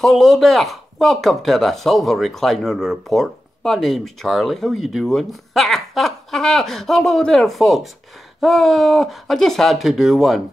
Hello there. Welcome to the Silver Recliner Report. My name's Charlie. How you doing? Hello there, folks. Uh, I just had to do one.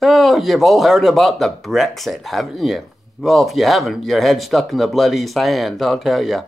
Oh, you've all heard about the Brexit, haven't you? Well, if you haven't, your head's stuck in the bloody sand, I'll tell you.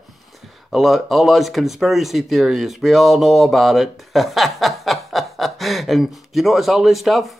All those conspiracy theories, we all know about it. and do you notice all this stuff?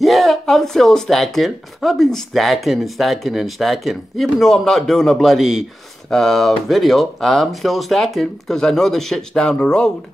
Yeah, I'm still stacking. I've been stacking and stacking and stacking. Even though I'm not doing a bloody uh, video, I'm still stacking because I know the shit's down the road.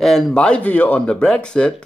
And my view on the Brexit,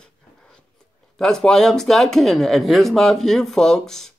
that's why I'm stacking. And here's my view, folks.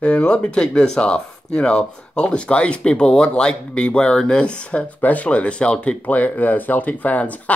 And let me take this off. You know, all the Scottish people won't like me wearing this, especially the Celtic player, uh, Celtic fans.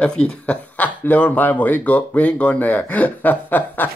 if you never mind, we ain't, go, we ain't going there. uh,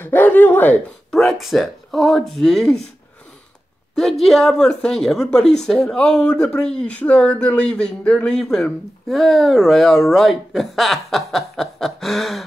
anyway, Brexit. Oh, jeez. Did you ever think? Everybody said, "Oh, the British, they're they're leaving, they're leaving." Yeah, right, all right.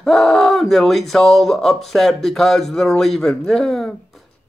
oh, the elites all upset because they're leaving. Yeah.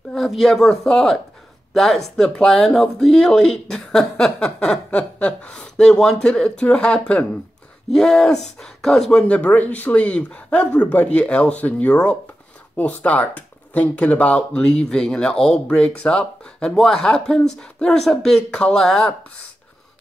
Have you ever thought that's the plan of the elite? they wanted it to happen. Yes, because when the British leave, everybody else in Europe will start thinking about leaving and it all breaks up. And what happens? There's a big collapse.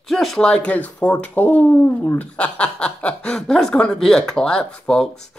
Just like it's foretold. There's going to be a collapse, folks.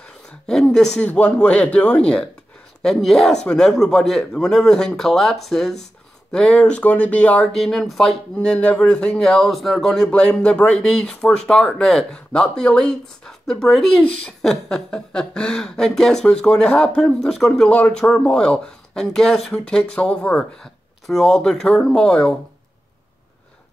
And this is one way of doing it. And yes, when everybody, when everything collapses, there's going to be arguing and fighting and everything else, and they're going to blame the British for starting it. Not the elites, the British. and guess what's going to happen? There's going to be a lot of turmoil. And guess who takes over through all the turmoil?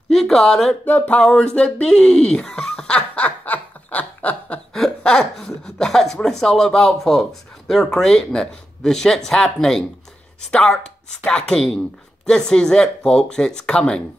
You got it, the powers that be. That's what it's all about, folks. They're creating it. The shit's happening. Start stacking. This is it, folks. It's coming.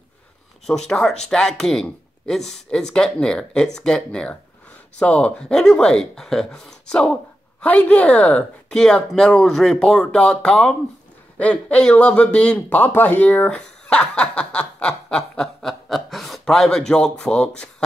So start stacking. It's it's getting there. It's getting there. So anyway, so hi there, tfmetalsreport.com. And hey, love it being Papa here. Private joke, folks.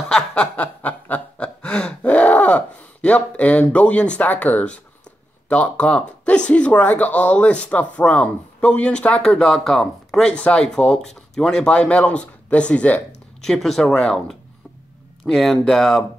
yeah. Yep. And Bullion Stackers. BullionStacker.com. This is where I got all this stuff from. BullionStacker.com. Great site, folks. You want to buy metals, this is it. Cheapest around. And, uh,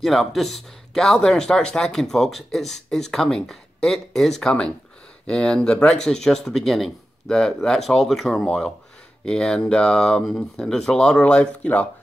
you know, just get out there and start stacking, folks. It's, it's coming. It is coming. And the Brexit's just the beginning. The, that's all the turmoil. And, um, and there's a lot of life, you know,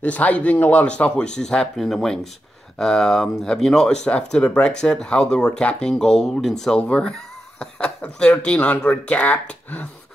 it's hiding a lot of stuff which is happening in the wings. Um, have you noticed after the Brexit how they were capping gold and silver? 1300 capped,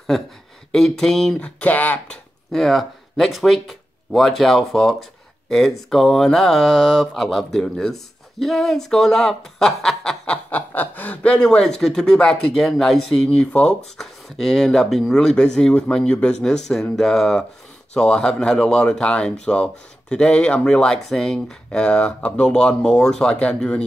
18 capped. Yeah, next week, watch out, folks. It's going up. I love doing this. Yeah, it's going up. but anyway, it's good to be back again. Nice seeing you folks. And I've been really busy with my new business and uh, so I haven't had a lot of time. So today I'm relaxing. Uh, I've no lawnmower, so I can't do any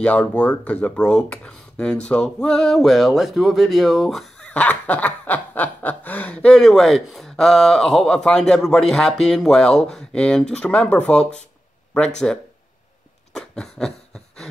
yard work because it broke. And so, well, well, let's do a video. anyway, uh, I hope I find everybody happy and well. And just remember, folks, Brexit.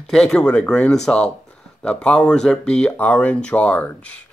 Take it with a grain of salt. The powers that be are in charge.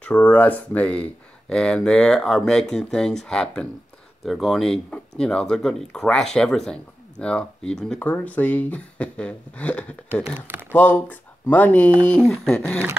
Trust me. And they are making things happen. They're going to, you know, they're going to crash everything. You know, even the currency. Folks, money.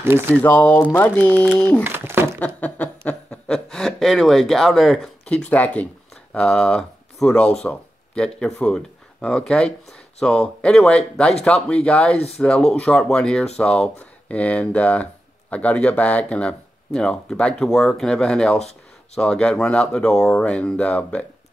this is all money. anyway, get out there, keep stacking. Uh, food also. Get your food. Okay? So, anyway, nice talking with you guys. A little short one here, so, and uh, I got to get back and, uh, you know, get back to work and everything else. So I got run out the door, and uh,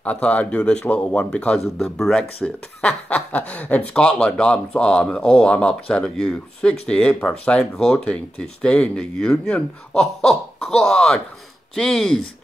I thought I'd do this little one because of the Brexit. in Scotland, I'm um, oh, I'm upset at you. 68% voting to stay in the Union. Oh God, jeez.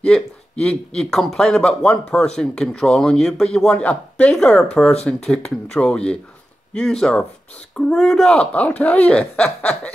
You, you, you complain about one person controlling you, but you want a bigger person to control you. Yous are screwed up, I'll tell you,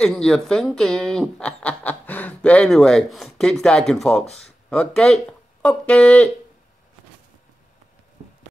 in your thinking. but anyway, keep stacking, folks. Okay? Okay.